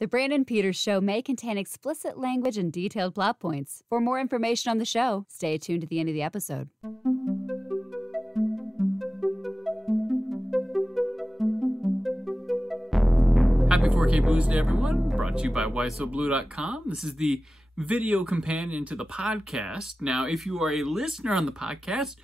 The Brandon Peters Show may contain explicit language and detailed plot points. For more information on the show, stay tuned to the end of the episode. Happy 4K BLUsday, everyone. Brought to you by WhySoBlue.com. This is the video companion to the podcast. Now, if you are a listener on the podcast,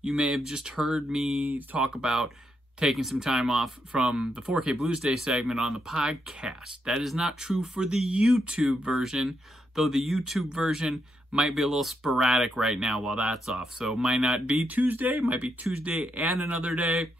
you may have just heard me talk about taking some time off from the 4K BLUsday segment on the podcast. That is not true for the YouTube version, though the YouTube version might be a little sporadic right now while that's off. So it might not be Tuesday, might be Tuesday and another day.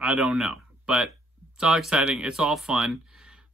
I don't know. But it's all exciting. It's all fun.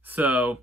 So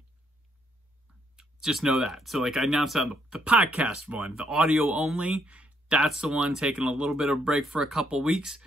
just know that. So like I announced on the, the podcast one, the audio only, that's the one taking a little bit of break for a couple weeks.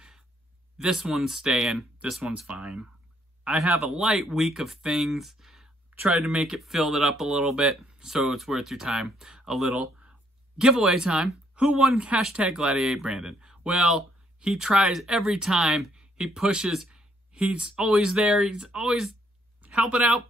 This one's staying. This one's fine. I have a light week of things. Tried to make it fill it up a little bit, so it's worth your time a little. Giveaway time. Who won hashtag Gladiate Brandon? Well, he tries every time. He pushes. He's always there. He's always helping out.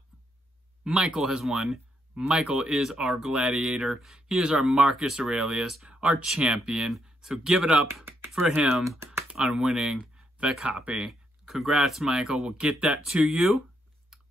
Michael has won. Michael is our gladiator. He is our Marcus Aurelius, our champion. So give it up for him on winning the copy. Congrats, Michael. We'll get that to you.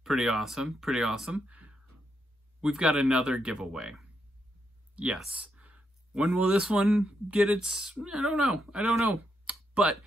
Pretty awesome. Pretty awesome. We've got another giveaway. Yes. When will this one get its. I don't know. I don't know. But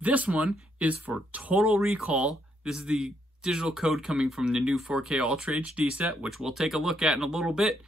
this one is for Total Recall. This is the digital code coming from the new 4K Ultra HD set, which we'll take a look at in a little bit.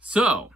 So,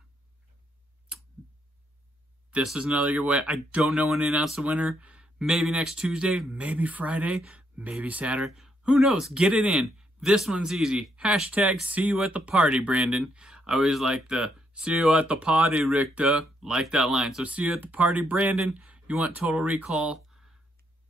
this is another giveaway. I don't know when to announce the winner. Maybe next Tuesday, maybe Friday, maybe Saturday. Who knows? Get it in. This one's easy. Hashtag see you at the party, Brandon. I always like the see you at the party, Richter. Like that line. So see you at the party, Brandon. You want total recall?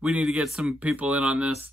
We need to get some people in on this.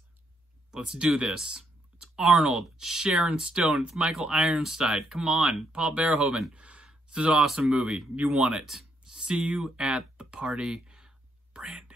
Let's do this. It's Arnold, it's Sharon Stone, it's Michael Ironside. Come on, Paul Verhoeven. This is an awesome movie. You want it. See you at the party, Brandon.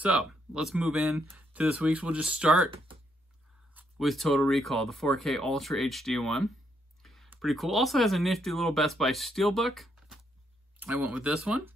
So let's move in to this week's. We'll just start with Total Recall, the 4K Ultra HD one. Pretty cool. Also has a nifty little Best Buy Steelbook. I went with this one.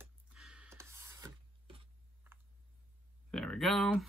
There we go.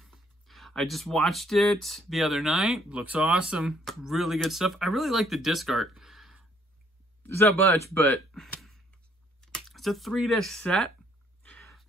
I just watched it the other night. Looks awesome. Really good stuff. I really like the disc art. It's not much, but it's a three disc set.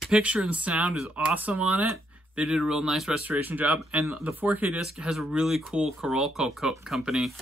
Picture and sound is awesome on it. They did a real nice restoration job. And the 4K disc has a really cool Carolco co company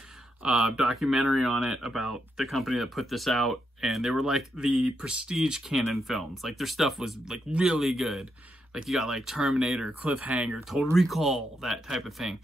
uh, documentary on it about the company that put this out. And they were like the prestige Cannon films. Like their stuff was like really good. Like you got like Terminator, Cliffhanger, Total Recall, that type of thing.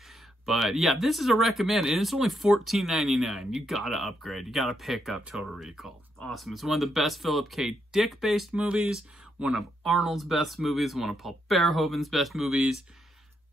But yeah, this is a recommend, and it's only $14.99. You gotta upgrade. You gotta pick up Total Recall. Awesome. It's one of the best Philip K. Dick based movies, one of Arnold's best movies, one of Paul Verhoeven's best movies,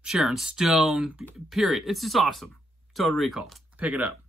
Sharon Stone, period. It's just awesome. Total Recall. Pick it up.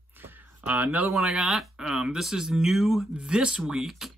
Uh, another one I got, um, this is new this week.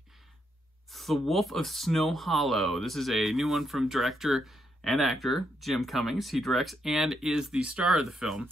The Wolf of Snow Hollow. This is a new one from director and actor Jim Cummings. He directs and is the star of the film.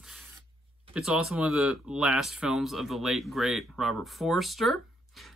It's also one of the last films of the late great Robert Forster.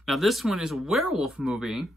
Now this one is a werewolf movie,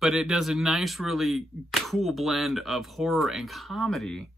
but it does a nice, really cool blend of horror and comedy.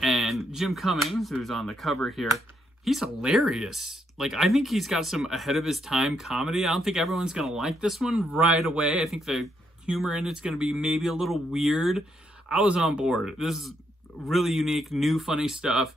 And Jim Cummings, who's on the cover here, he's hilarious. Like I think he's got some ahead of his time comedy. I don't think everyone's gonna like this one right away. I think the humor in it's gonna be maybe a little weird. I was on board. This is really unique, new, funny stuff,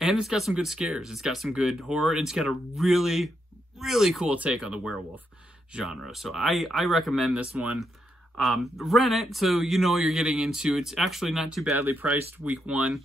and it's got some good scares. It's got some good horror. And it's got a really, really cool take on the werewolf genre. So I I recommend this one. Um, rent it so you know you're getting into. It's actually not too badly priced week one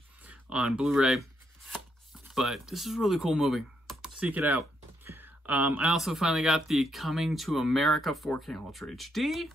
on Blu-ray, but this is really cool movie seek it out. Um, I also finally got the Coming to America 4K Ultra HD.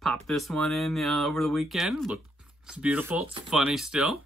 Pop this one in uh, over the weekend. Look, it's beautiful. It's funny still.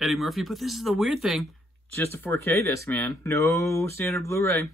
Eddie Murphy, but this is the weird thing. Just a 4K disc, man. No standard Blu-ray.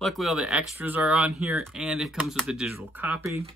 Luckily, all the extras are on here, and it comes with a digital copy.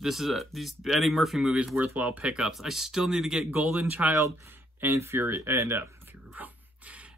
This is a these Eddie Murphy movies worthwhile pickups. I still need to get Golden Child and Fury and uh,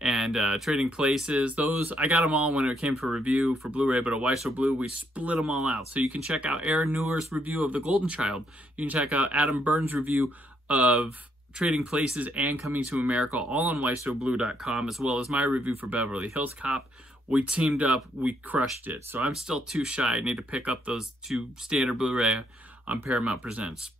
and uh, Trading Places. Those I got them all when it came for review for Blu-ray, but a Why So Blue we split them all out. So you can check out Aaron Neuwirth's review of The Golden Child. You can check out Adam Burns' review of Trading Places and Coming to America, all on WhySoBlue.com, as well as my review for Beverly Hills Cop. We teamed up, we crushed it. So I'm still too shy. I need to pick up those two standard Blu-ray on Paramount Presents.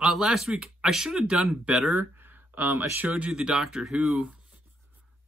Uh, last week, I should have done better. Um, I showed you the Doctor Who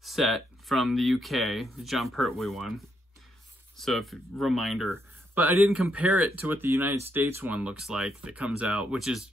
set from the UK, the Jon Pertwee one. So, if reminder, but I didn't compare it to what the United States one looks like that comes out, which is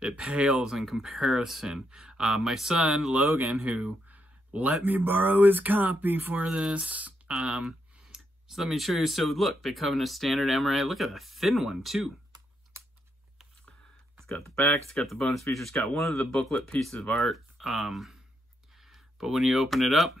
it pales in comparison. Uh, my son Logan, who let me borrow his copy for this. Um, so let me show you. So look, they come in a standard Amaray. Look at a thin one too. It's got the back. It's got the bonus features. It's got one of the booklet pieces of art. Um, but when you open it up,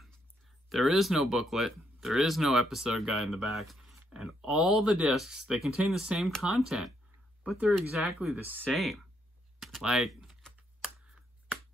there is no booklet. There is no episode guide in the back. And all the discs, they contain the same content, but they're exactly the same. Like,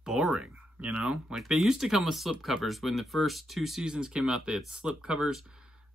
boring, you know? Like, they used to come with slip covers. When the first two seasons came out, they had slip covers.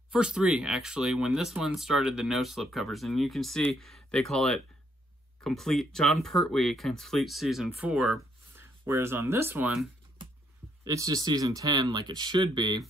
First three, actually. When this one started, the no slip covers. And you can see they call it Complete Jon Pertwee Complete Season 4. Whereas on this one, it's just Season 10 like it should be.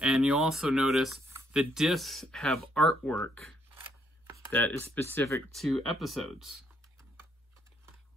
And you also notice the discs have artwork that is specific to episodes.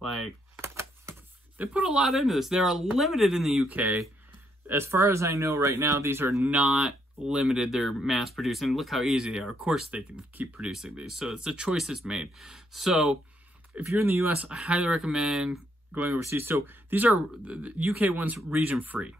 Like, they put a lot into this. They are limited in the UK. As far as I know right now, these are not limited. They're mass producing. Look how easy they are. Of course, they can keep producing these. So it's a choice that's made. So if you're in the US, I highly recommend going overseas. So these are UK ones region free.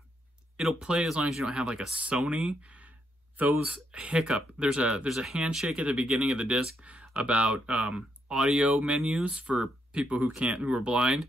It'll play as long as you don't have like a Sony. Those hiccup. There's a there's a handshake at the beginning of the disc about um, audio menus for people who can't who are blind.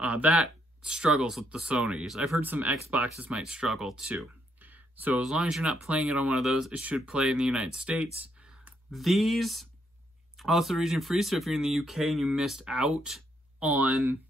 Uh, that struggles with the Sony's. I've heard some Xboxes might struggle too. So as long as you're not playing it on one of those, it should play in the United States. These also region free. So if you're in the UK and you missed out on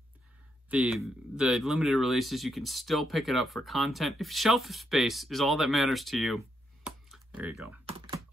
the the limited releases, you can still pick it up for content. If shelf space is all that matters to you, there you go.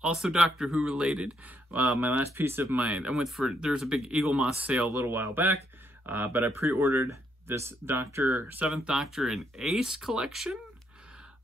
Also Doctor Who related. Uh, my last piece of my I went for there's a big Eagle Eaglemoss sale a little while back, uh, but I pre-ordered this Doctor Seventh Doctor and Ace collection.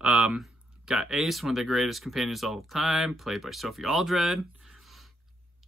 Um, got Ace, one of the greatest companions of all time, played by Sophie Aldred.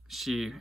She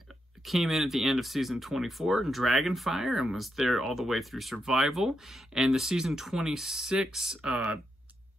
came in at the end of season 24 in Dragonfire and was there all the way through Survival. And the season 26 uh,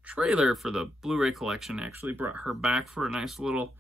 trailer for the Blu-ray collection actually brought her back for a nice little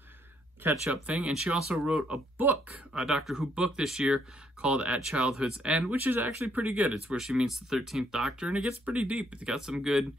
catch-up thing. And she also wrote a book, a Doctor Who book this year called At Childhood's End, which is actually pretty good. It's where she meets the 13th Doctor, and it gets pretty deep. It's got some good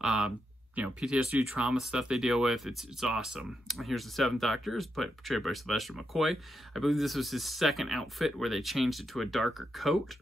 um, you know, PTSD trauma stuff they deal with. It's it's awesome. Here's the Seventh Doctor, is portrayed by Sylvester McCoy. I believe this was his second outfit where they changed it to a darker coat.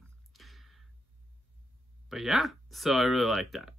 But yeah, so I really like that.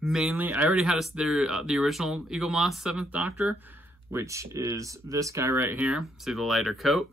Mainly, I already had a, their, uh, the original Eagle Eaglemoss Seventh Doctor, which is this guy right here. See the lighter coat.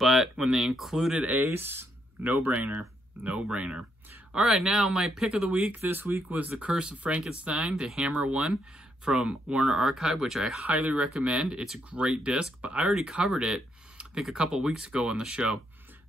But when they included Ace, no brainer, no brainer. All right, now my pick of the week this week was The Curse of Frankenstein, the Hammer one from Warner Archive, which I highly recommend. It's a great disc, but I already covered it, I think a couple weeks ago on the show.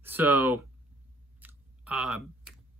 So uh,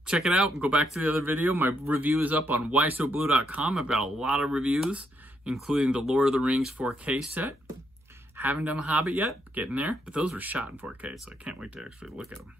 check it out. Go back to the other video. My review is up on whysoblue.com. I've got a lot of reviews, including the Lord of the Rings 4K set. Haven't done The Hobbit yet, getting there, but those were shot in 4K, so I can't wait to actually look at them.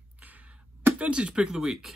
Vintage pick of the week.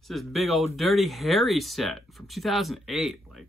This is big old Dirty Harry set from 2008. Like,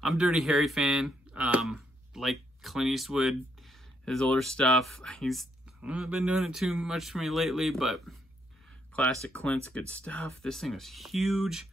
I'm Dirty Harry fan. Um, like Clint Eastwood, his older stuff. He's been doing it too much for me lately, but classic Clint's good stuff. This thing is huge.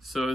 So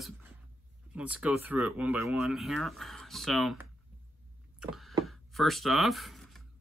let's go through it one by one here. So first off,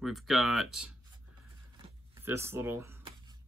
we've got this little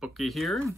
bookie here.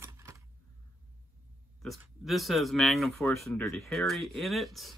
This this has Magnum Force and Dirty Harry in it.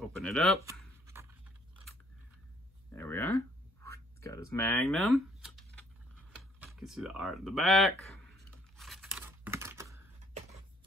Open it up. There we are. Got his Magnum. You can see the art in the back.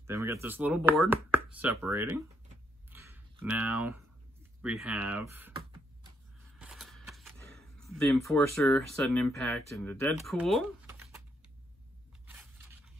Then we got this little board separating. Now we have the Enforcer Sudden Impact and the Dead Pool.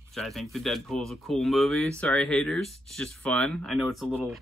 Which I think the Dead Pool is a cool movie. Sorry, haters. It's just fun. I know it's a little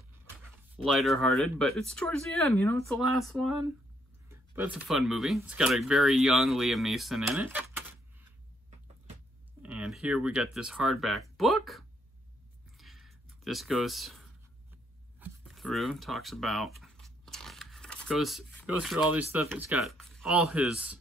lighter hearted, but it's towards the end. You know, it's the last one. But it's a fun movie. It's got a very young Liam Neeson in it. And here we got this hardback book. This goes through, talks about, goes goes through all these stuff. It's got all his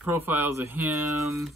profiles of him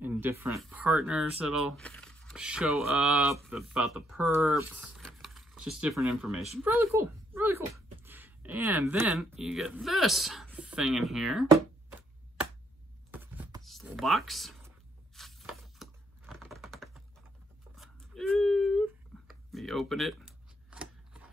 and different partners that'll show up, about the perps, just different information. Really cool, really cool. And then you get this thing in here. This little box. Let me open it.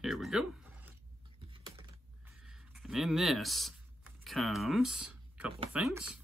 Here we go. And in this comes a couple things.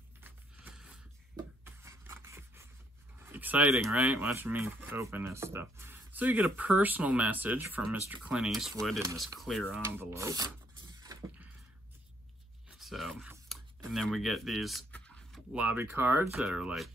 Exciting, right? Watching me open this stuff. So you get a personal message from Mr. Clint Eastwood in this clear envelope. So, and then we get these lobby cards that are like,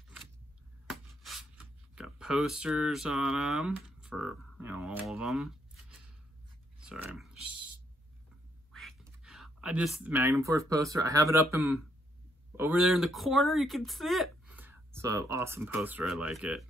got posters on them for, you know, all of them. Sorry. I just, Magnum Force poster, I have it up in, over there in the corner, you can see it. It's an awesome poster, I like it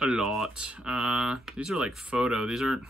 a lot. Uh, these are like photo, these aren't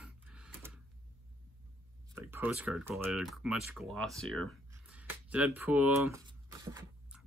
like postcard quality, they're much glossier. Dead Pool.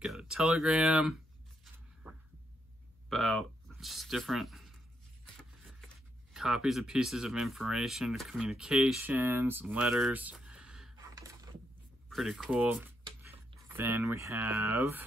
Got a telegram about just different copies of pieces of information, communications, and letters. Pretty cool. Then we have,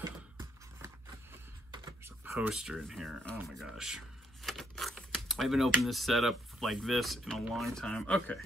there's a poster in here. Oh my gosh. I haven't opened this setup like this in a long time. Okay.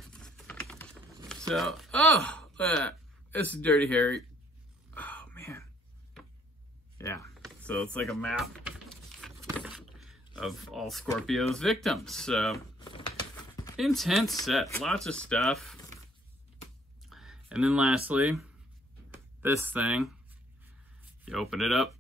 So, oh, this is Dirty Harry. Oh, man. Yeah, so it's like a map of all Scorpio's victims. So intense set, lots of stuff. And then lastly, this thing, you open it up,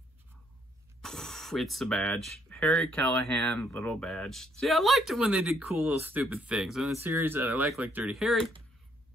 it's the badge. Harry Callahan little badge. See, I liked it when they did cool little stupid things. In the series that I like, like Dirty Harry,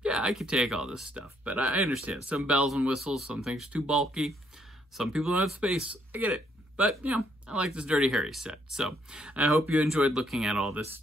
yeah, I could take all this stuff. But I understand. Some bells and whistles, some things too bulky. Some people don't have space. I get it. But, you know, I like this Dirty Harry set. So I hope you enjoyed looking at all this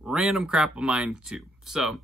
random crap of mine too. So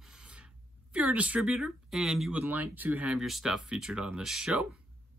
if you're a distributor and you would like to have your stuff featured on this show,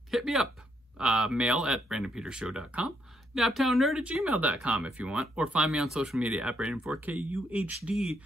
hit me up. Uh, mail at brandonpetershow.com, naptownnerd at gmail.com if you want, or find me on social media at Brandon4KUHD.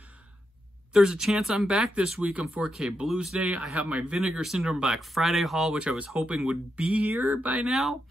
There's a chance I'm back this week on 4K BLUsday. I have my Vinegar Syndrome Black Friday haul, which I was hoping would be here by now.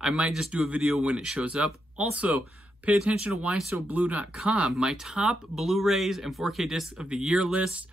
I might just do a video when it shows up. Also, pay attention to whysoblue.com. My top Blu-rays and 4K discs of the year list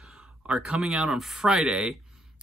are coming out on Friday.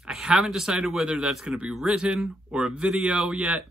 I haven't decided whether that's going to be written or a video yet,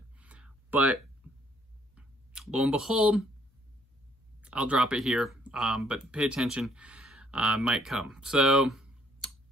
but lo and behold, I'll drop it here. Um, but pay attention uh, might come. So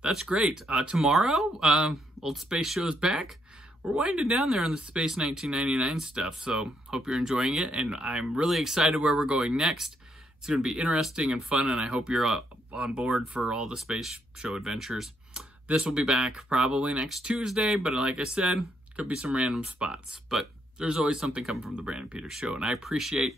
that's great. Uh, tomorrow, uh, Old Space Show's back. We're winding down there on the Space 1999 stuff, so hope you're enjoying it, and I'm really excited where we're going next. It's going to be interesting and fun, and I hope you're uh, on board for all the Space Show adventures. This will be back probably next Tuesday, but like I said, could be some random spots. But there's always something coming from the Brandon Peters Show, and I appreciate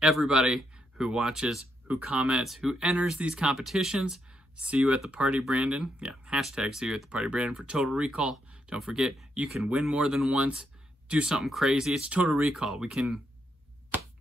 everybody who watches who comments, who enters these competitions. See you at the party, Brandon. Yeah, hashtag see you at the party, Brandon, for Total Recall. Don't forget, you can win more than once. Do something crazy. It's Total Recall. We can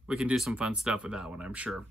we can do some fun stuff with that one, I'm sure.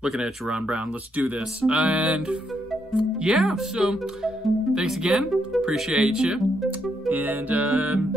Looking at you, Ron Brown. Let's do this. And yeah, so thanks again. Appreciate you. And um,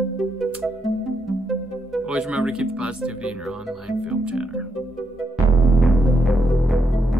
always remember to keep the positivity in your online film chatter.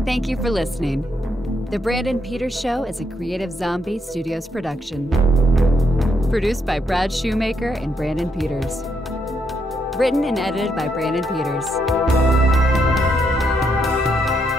Thank you for listening. The Brandon Peters Show is a Creative Zombie Studios production. Produced by Brad Shoemaker and Brandon Peters. Written and edited by Brandon Peters.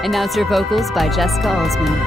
Announcer vocals by Jessica Alsman.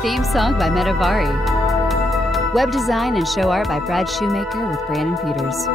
Theme song by Metavari. Web design and show art by Brad Shoemaker with Brandon Peters.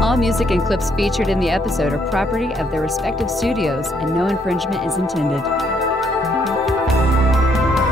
All music and clips featured in the episode are property of their respective studios, and no infringement is intended.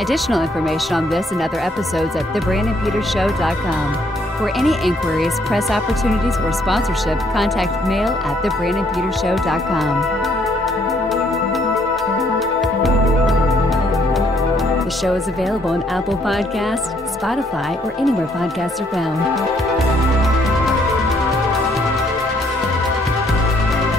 Additional information on this and other episodes at thebrandonpetershow.com. For any inquiries, press opportunities, or sponsorship, contact mail at thebrandonpetershow.com. The show is available on Apple Podcast, Spotify, or anywhere podcasts are found.